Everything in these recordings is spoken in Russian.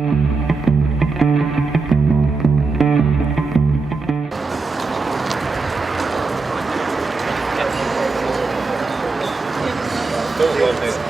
Кто главный?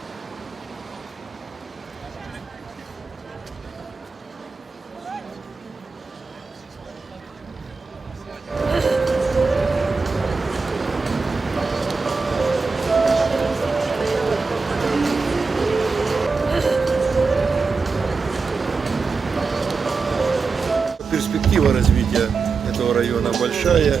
Перспектива развития этого района большая.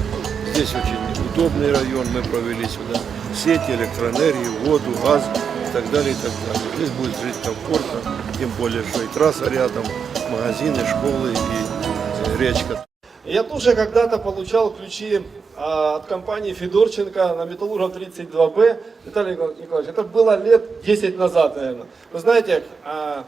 Здесь очень удобный район. Мы провели сюда сети, электроэнергию, воду, газ и так далее, и так далее. Здесь будет жить комфортно, тем более, что и трасса рядом, магазины, школы и речка. Я тоже когда-то получал ключи а, от компании Федорченко на Металлургов 32Б. Виталий Николаевич, это было лет 10 назад, наверное. Вы знаете, а,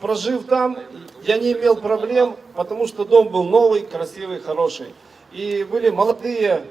прожив там, я не имел проблем, потому что дом был новый, красивый, хороший. И были молодые,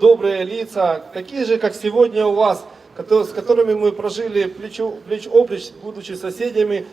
добрые лица, такие же, как сегодня у вас, с которыми мы прожили плечу, плеч оплеч, будучи соседями.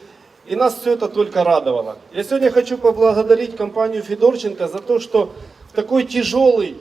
И нас все это только радовало. Я сегодня хочу поблагодарить компанию Федорченко за то, что в такой тяжелый,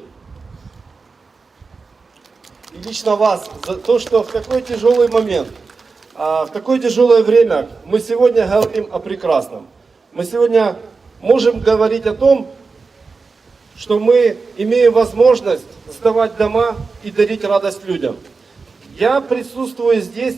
и лично вас, за то, что в такой тяжелый момент, в такое тяжелое время мы сегодня говорим о прекрасном. Мы сегодня можем говорить о том, что мы имеем возможность сдавать дома и дарить радость людям. Я присутствую здесь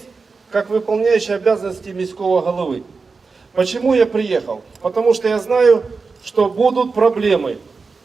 как выполняющий обязанности міського головы. Почему я приехал? Потому что я знаю, что будут проблемы.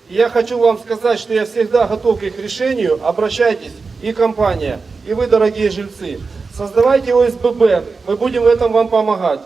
И я хочу вам сказать, что я всегда готов к их решению. Обращайтесь, и компания, и вы, дорогие жильцы. Создавайте ОСББ, мы будем в этом вам помогать.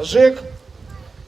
ЖЭК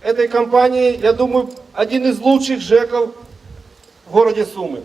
этой компании, я думаю, один из лучших ЖЭКов в городе Сумы.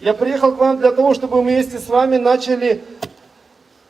Я приехал к вам для того, чтобы мы вместе с вами начали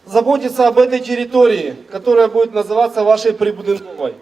заботиться об этой территории, которая будет называться вашей прибудинковой.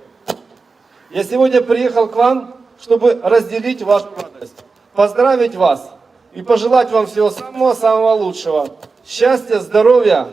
Я сегодня приехал к вам, чтобы разделить вашу радость, поздравить вас и пожелать вам всего самого-самого лучшего. Счастья, здоровья,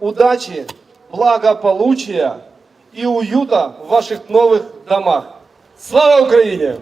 удачи, благополучия и уюта в ваших новых домах. Слава Украине!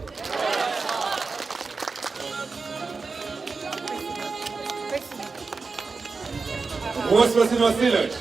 Ось Василь Васильович.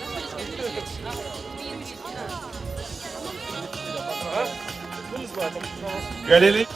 Галилей.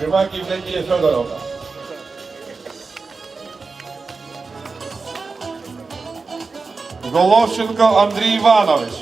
Рыбак Евгения Федоровна. Голощенко Андрій Іванович.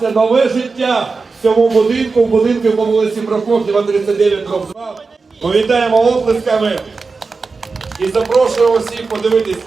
Це нове життя в цьому будинку, в будинку по вулиці Прокоф'єва, 39 дроб 2. Повітаємо оплесками і запрошуємо всіх подивитись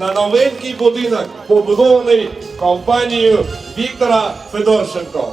на новенький будинок, побудований компанією Віктора Федорченко.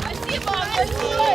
Спасибо, спасибо.